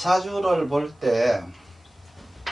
사주를 볼 때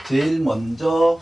제일 먼저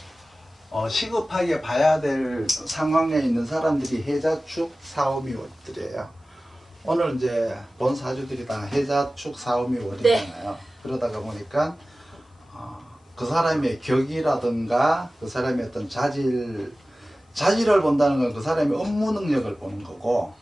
어, 시급하게 봐야 될 상황에 있는 사람들이 해자축 사오미월들이에요. 오늘 이제 본 사주들이 다 해자축 사오미월이잖아요. 그러다가 보니까 어, 그 사람의 격이라든가 그 사람의 어떤 자질 자질을 본다는 건 그 사람의 업무 능력을 보는 거고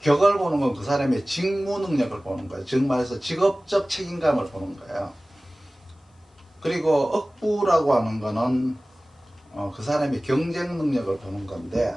격을 보는 건 그 사람의 직무 능력을 보는 거예요. 즉 말해서 직업적 책임감을 보는 거예요. 그리고 억부라고 하는 거는 어, 그 사람의 경쟁 능력을 보는 건데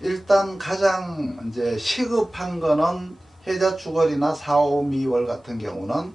일단 가장 이제 시급한 거는 해자축월이나 사오미월 같은 경우는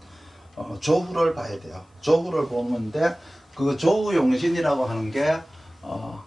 어, 조후를 봐야 돼요. 조후를 보는데 그 조후 용신이라고 하는 게 어,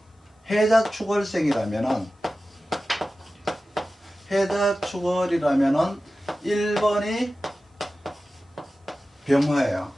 해자축월생이라면은 해자축월이라면은 1번이 병화예요.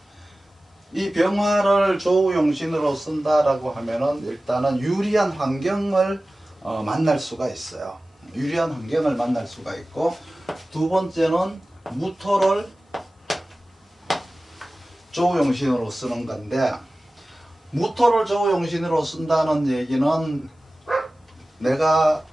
이 병화를 조우용신으로 쓴다라고 하면은 일단은 유리한 환경을 어, 만날 수가 있어요. 유리한 환경을 만날 수가 있고 두 번째는 무토를 조우용신으로 쓰는 건데 무토를 조우용신으로 쓴다는 얘기는 내가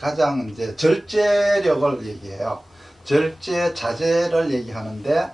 가장 이제 절제력을 얘기해요. 절제 자제를 얘기하는데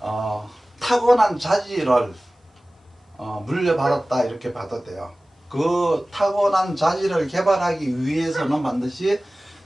어, 타고난 자질을 어, 물려받았다 이렇게 봐도 돼요. 그 타고난 자질을 개발하기 위해서는 반드시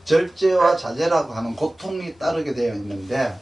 절제와 자제라고 하는 고통이 따르게 되어 있는데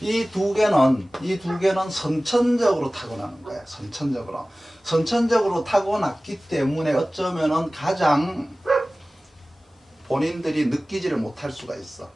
이 두 개는 이 두 개는 선천적으로 타고나는 거예요. 선천적으로 선천적으로 타고났기 때문에 어쩌면은 가장 본인들이 느끼지를 못할 수가 있어.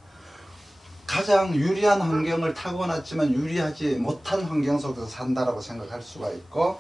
가장 유리한 환경을 타고났지만 유리하지 못한 환경 속에서 산다라고 생각할 수가 있고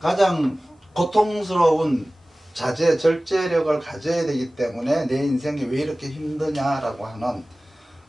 가장 고통스러운 자제 절제력을 가져야 되기 때문에 내 인생이 왜 이렇게 힘드냐라고 하는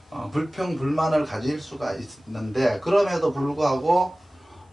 어, 불평 불만을 가질 수가 있는데 그럼에도 불구하고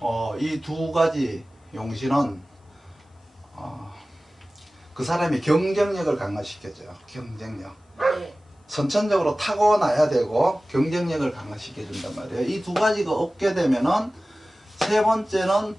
어, 이 두 가지 용신은 어, 그 사람의 경쟁력을 강화시켜줘요 경쟁력 네. 선천적으로 타고나야 되고 경쟁력을 강화시켜 준단 말이에요. 이 두 가지가 없게 되면은 세 번째는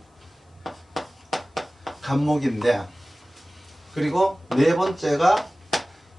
간목인데 그리고 네 번째가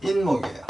인목이에요.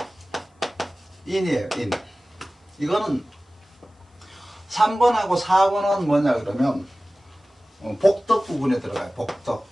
인이에요, 인. 이거는 3번하고 4번은 뭐냐 그러면 어, 복덕 부분에 들어가요. 복덕.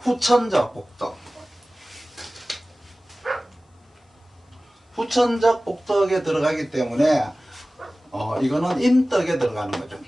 후천적 복덕. 후천적 복덕에 들어가기 때문에 어, 이거는 인덕에 들어가는 거죠.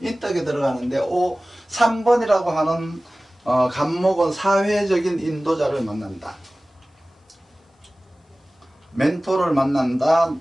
인덕에 들어가는데 오 3번이라고 하는 어, 간목은 사회적인 인도자를 만난다. 멘토를 만난다.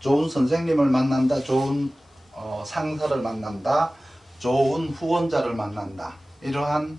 좋은 선생님을 만난다. 좋은 어, 상사를 만난다. 좋은 후원자를 만난다. 이러한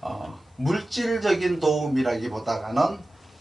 어, 물질적인 도움이라기보다는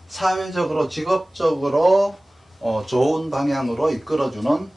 사회적으로 직업적으로 어, 좋은 방향으로 이끌어주는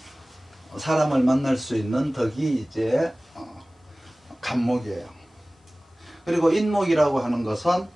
사람을 만날 수 있는 덕이 이제 어, 간목이에요. 그리고 인목이라고 하는 것은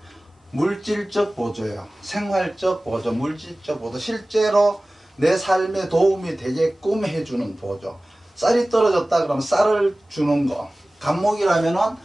물질적 보조예요. 생활적 보조, 물질적 보조. 실제로 내 삶에 도움이 되게끔 해주는 보조. 쌀이 떨어졌다 그러면 쌀을 주는 거. 간목이라면은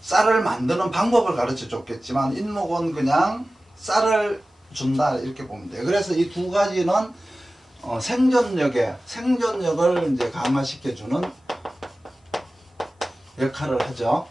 쌀을 만드는 방법을 가르쳐 줬겠지만 인목은 그냥 쌀을 준다 이렇게 보면 돼요. 그래서 이 두 가지는 어, 생존력에 생존력을 이제 강화시켜 주는 역할을 하죠.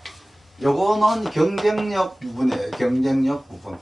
요거는 경쟁력 부분이에요. 경쟁력 부분.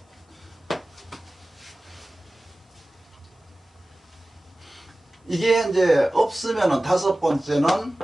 이게 이제 없으면은 다섯 번째는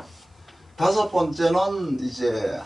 다섯 번째는 이제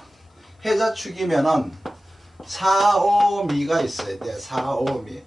해자 축이면은 사오미가 있어야 돼. 사오미.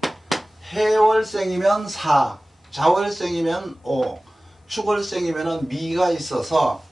해월생이면 사, 자월생이면 오, 축월생이면은 미가 있어서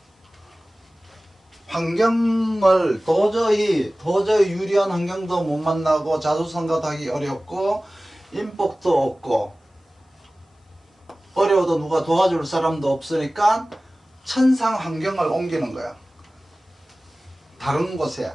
환경을 도저히 도저히 유리한 환경도 못 만나고 자수성가도 하기 어렵고 인복도 없고 어려워도 누가 도와줄 사람도 없으니까 천상 환경을 옮기는 거야. 다른 곳에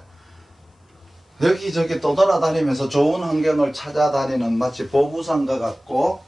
여기저기 떠돌아다니면서 좋은 환경을 찾아다니는 마치 보부상과 같고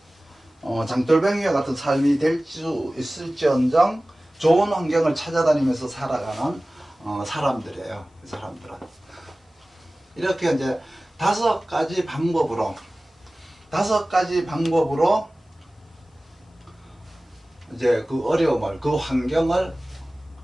어, 장돌뱅이와 같은 삶이 될 수 있을지언정 좋은 환경을 찾아다니면서 살아가는 어, 사람들이에요. 이 사람들은 이렇게 이제 다섯 가지 방법으로 다섯 가지 방법으로 이제 그 어려움을 그 환경을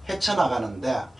헤쳐나가는데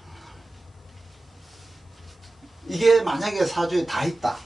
이게 만약에 사주에 다 있다.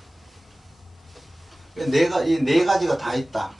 네가 이 네 가지가 다 있다.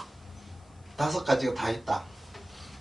다섯 가지가 다 있다.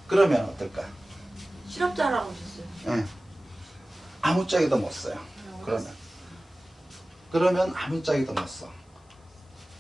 그러면 어떨까? 실업자라고 하셨어요. 예. 아무 짝에도 못 써요. 그러면 그러면 아무 짝에도 못 써.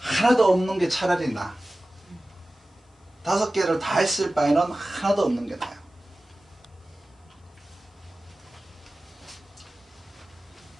하나도 없는 게 차라리 나. 다섯 개를 다 했을 바에는 하나도 없는 게 나요.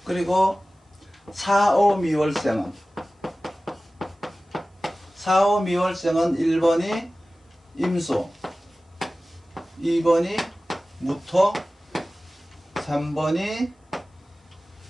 그리고 4, 5 미월생은 4, 5 미월생은 1번이 임수 2번이 무토 3번이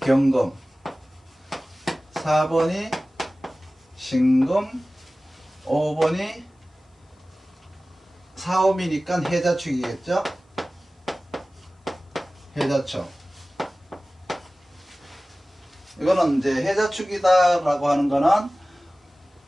경금 4번이 신금 5번이 4, 5미니까 해자축이겠죠? 해자축 이거는 이제 해자축이다라고 하는 거는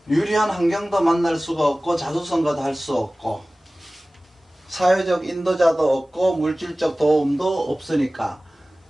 유리한 환경도 만날 수가 없고 자수성가도 할 수 없고 사회적 인도자도 없고 물질적 도움도 없으니까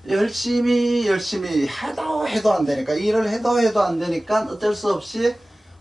열심히 열심히 해도 해도 안 되니까 일을 해도 해도 안 되니까 어쩔 수 없이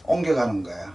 옮겨가는 거예요.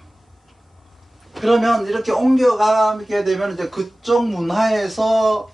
그러면 이렇게 옮겨가게 되면 이제 그쪽 문화에서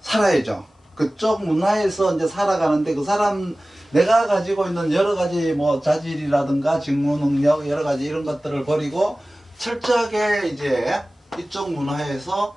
살아야죠. 그쪽 문화에서 이제 살아가는데 그 사람 내가 가지고 있는 여러 가지 뭐 자질이라든가 직무 능력 여러 가지 이런 것들을 버리고 철저하게 이제 이쪽 문화에서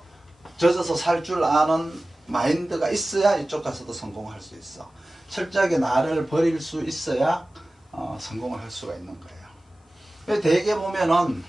젖어서 살 줄 아는 마인드가 있어야 이쪽 가서도 성공할 수 있어. 철저하게 나를 버릴 수 있어야 어, 성공을 할 수가 있는 거예요. 대개 보면은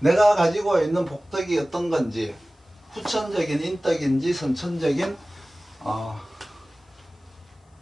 내가 가지고 있는 복덕이 어떤 건지 후천적인 인덕인지 선천적인 어,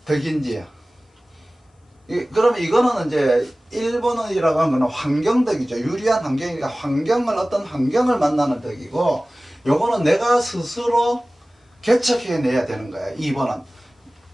덕인지 이, 그러면 이거는 이제 1번이라고 하는 거는 환경덕이죠. 유리한 환경이니까 환경을 어떤 환경을 만나는 덕이고 요거는 내가 스스로 개척해내야 되는 거야. 2번은.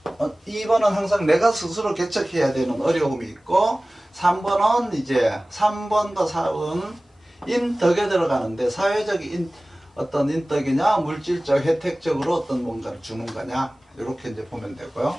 어, 2번은 항상 내가 스스로 개척해야 되는 어려움이 있고 3번은 이제 3번과 4번은 인덕에 들어가는데 사회적 인, 어떤 인덕이냐 물질적 혜택적으로 어떤 뭔가를 주는 거냐 이렇게 이제 보면 되고요.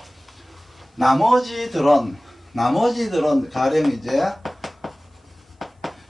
나머지들은 나머지들은 가령 이제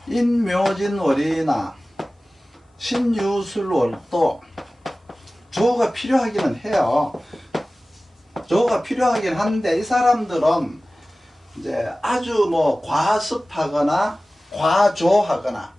인묘진월이나 신유술월도 조가 필요하기는 해요. 조가 필요하긴 한데 이 사람들은 이제 아주 뭐 과습하거나 과조하거나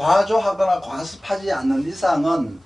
과조하거나 과습하지 않는 이상은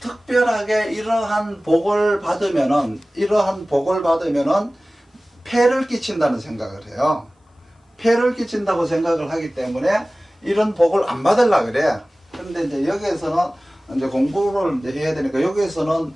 특별하게 이러한 복을 받으면은 이러한 복을 받으면은 폐를 끼친다는 생각을 해요. 폐를 끼친다고 생각을 하기 때문에 이런 복을 안 받으려 그래. 근데 이제 여기에서는 이제 공부를 이제 해야 되니까 여기에서는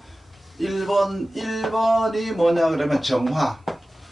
1번 1번이 뭐냐 그러면 정화.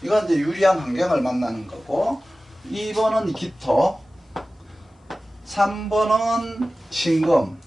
이건 이제 유리한 환경을 만나는 거고 2번은 기토 3번은 신금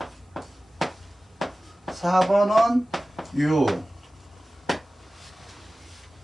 4번은 유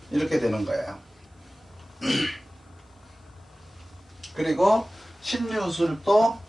이렇게 되는 거예요. 그리고 신유술도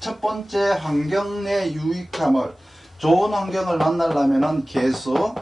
첫 번째 환경 내 유익함을 좋은 환경을 만나려면은 개수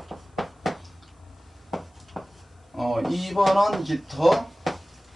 어, 2번은 기토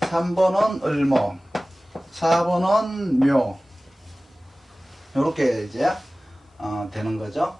3번은 을모 4번은 묘 이렇게 이제 어, 되는 거죠.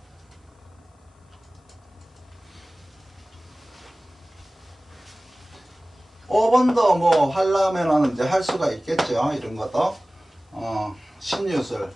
오번도뭐 하려면은 이제 할 수가 있겠죠. 이런 것도. 어, 신유술.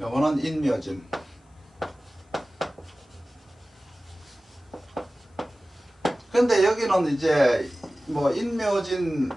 요거는 인묘진. 근데 여기는 이제 뭐 인묘진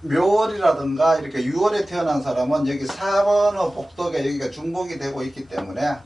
묘월이라든가 이렇게 6월에 태어난 사람은 여기 4번의 복덕에 여기가 중복이 되고 있기 때문에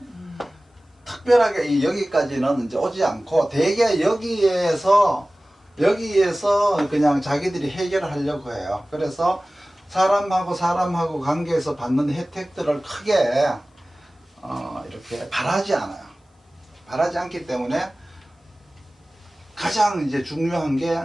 특별하게 이 여기까지는 이제 오지 않고 대개 여기에서 여기에서 그냥 자기들이 해결을 하려고 해요. 그래서 사람하고 사람하고 관계에서 받는 혜택들을 크게 어, 이렇게 바라지 않아요. 바라지 않기 때문에 가장 이제 중요한 게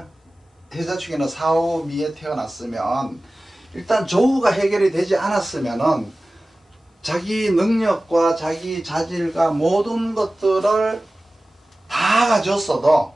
해자축에는 사오미에 태어났으면 일단 조우가 해결이 되지 않았으면은 자기 능력과 자기 자질과 모든 것들을 다 가졌어도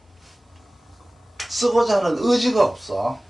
쓰고자 하는 의지가 없어.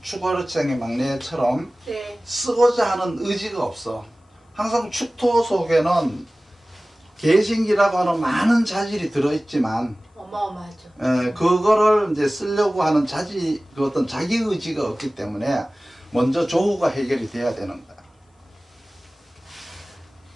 추거르생의 막내처럼 네. 쓰고자 하는 의지가 없어. 항상 축토 속에는 개신기라고 하는 많은 자질이 들어있지만 어마어마하죠. 에, 그거를 이제 쓰려고 하는 자질, 그 어떤 자기 의지가 없기 때문에 먼저 조우가 해결이 돼야 되는 거야.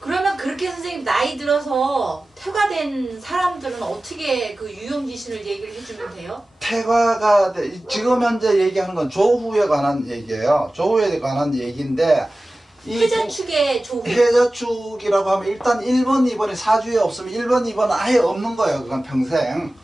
그러면 그렇게 선생님 나이 들어서 퇴가된 사람들은 어떻게 그 유용지신을 얘기를 해주면 돼요? 태과가 돼- 지금 현재 얘기하는 건 조후에 관한 얘기예요. 조후에 관한 얘기인데 이 회전축의 조후. 해자축이라고 하면 일단 1번, 2번이 사주에 없으면 1번, 2번은 아예 없는 거예요. 그건 평생.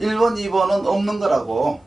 1번, 2번은 없는 거라고.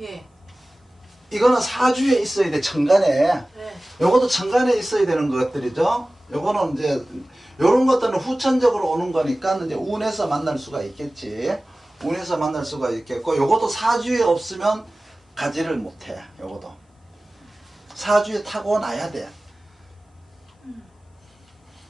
예. 이거는 사주에 있어야 돼, 천간에. 네. 요것도 천간에 있어야 되는 것들이죠. 요거는 이제 요런 것들은 후천적으로 오는 거니까 이제 운에서 만날 수가 있겠지. 운에서 만날 수가 있겠고 요것도 사주에 없으면 가지를 못해. 요것도 사주에 타고나야 돼.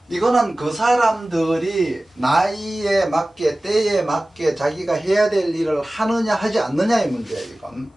이거는 그 사람들이 나이에 맞게 때에 맞게 자기가 해야 될 일을 하느냐 하지 않느냐의 문제야 이건.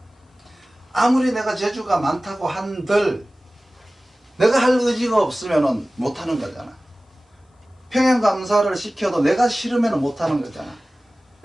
아무리 내가 재주가 많다고 한들 내가 할 의지가 없으면은 못하는 거잖아. 평행 감사를 시켜도 내가 싫으면 못하는 거잖아.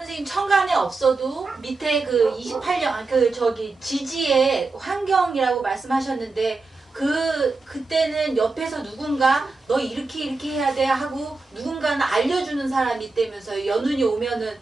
선생님 천간에 없어도 밑에 그 28년 아, 그 저기 지지의 환경이라고 말씀하셨는데 그 그때는 옆에서 누군가 너 이렇게 이렇게 해야 돼 하고 누군가는 알려주는 사람이 있다면서요 연운이 오면은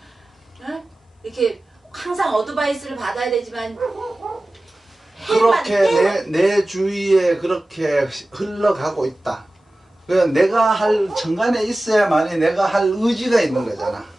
응? 이렇게 항상 어드바이스를 받아야 되지만 그렇게 내, 내 주위에 그렇게 흘러가고 있다. 그래 내가 할 천간에 있어야만이 내가 할 의지가 있는 거잖아.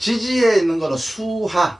지지에 있는 거는 수화.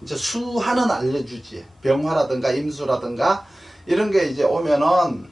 이제 수화는 알려주지. 병화라든가 임수라든가 이런 게 이제 오면은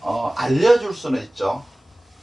어, 알려줄 수는 있죠.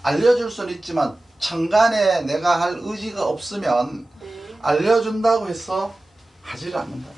알려줄 수는 있지만 천간에 내가 할 의지가 없으면 네. 알려준다고 해서 하지를 않는다.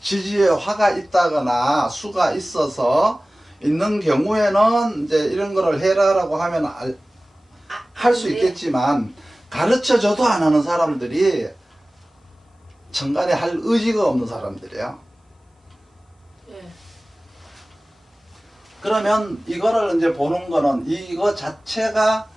지지에 화가 있다거나 수가 있어서 있는 경우에는 이제 이런 거를 해라라고 하면 할수 네. 있겠지만 가르쳐 줘도 안 하는 사람들이 천간에 할 의지가 없는 사람들이에요. 예. 그러면 이거를 이제 보는 거는 이거 자체가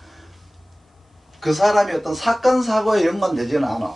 그 사람이 어떤 사건 사고에 연관되지는 않아.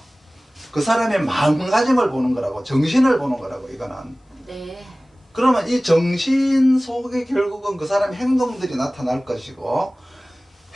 그 사람의 마음가짐을 보는 거라고 정신을 보는 거라고 이거는. 네. 그러면 이 정신 속에 결국은 그 사람의 행동들이 나타날 것이고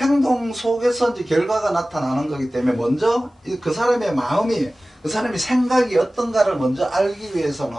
행동 속에서 이제 결과가 나타나는 거기 때문에 먼저 이- 그 사람의 마음이 그 사람의 생각이 어떤가를 먼저 알기 위해서는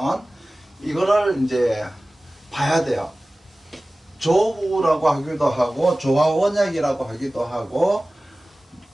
이거를 이제 봐야 돼요. 조후라고 하기도 하고 조화원약이라고 하기도 하고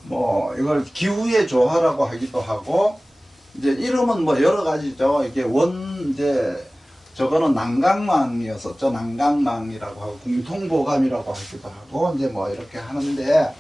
뭐 이걸 기후의 조화라고 하기도 하고 이제 이름은 뭐 여러 가지죠. 이게 원 이제 저거는 난강망이었었죠. 난강망이라고 하고 공통보감이라고 하기도 하고 이제 뭐 이렇게 하는데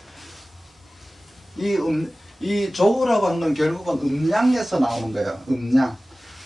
이 음, 이 조우라고 하는 건 결국은 음양에서 나오는 거예요. 음양.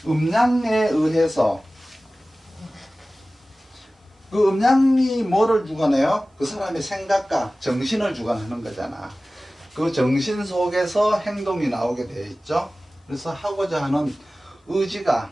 음양에 의해서 그 음양이 뭐를 주관해요? 그 사람의 생각과 정신을 주관하는 거잖아. 그 정신 속에서 행동이 나오게 돼 있죠. 그래서 하고자 하는 의지가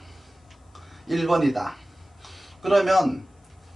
1번이다. 그러면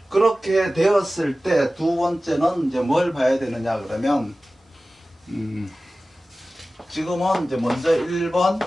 그렇게 되었을 때 두 번째는 이제 뭘 봐야 되느냐 그러면 음, 지금은 이제 먼저 1번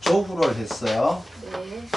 조후를 했어요. 네.